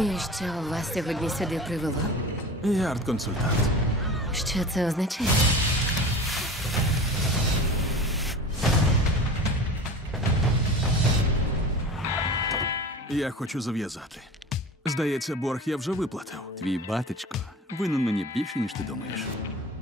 І що вас сьогодні сюди привело? Я арт-консультант. Що це означає? Я хочу зав'язати. Здається, борг я вже виплатив. Твій батечко винен мені більше, ніж ти думаєш.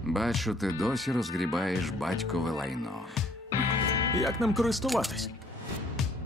Бачу, ти досі розгрібаєш батькове лайно. Як нам користуватись?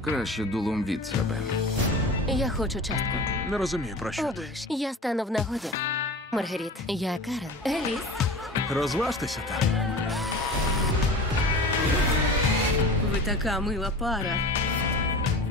Краще дулом від себе. Я хочу частку. Не розумію про що ти. Оближ. Я стану в нагоді. Маргаріт, я Карен. Еліс. Розважтеся там. Ви така мила пара.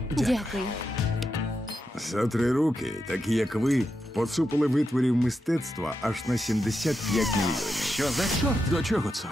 Дякую. За три роки, такі як ви, поцупили витворів мистецтва аж на 75 мільйонів. Що за чорт? До чого це?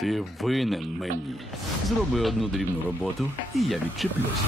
Ти винен мені. Зроби одну дрібну роботу, і я відчеплюся.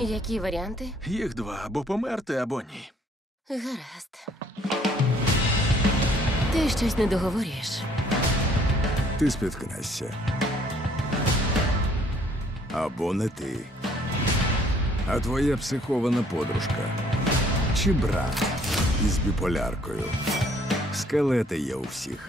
Які варіанти? Їх два або померти, або ні. Гаразд. Ти щось не договорюєш. Ти спіткнешся. Або не ти. А твоя психована подружка. Чи брат із біполяркою. Скелети є у всіх.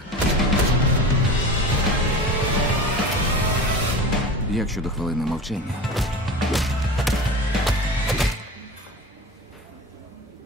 Як щодо хвилини мовчання?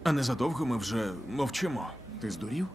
А незадовго ми вже мовчимо. Ти здурів?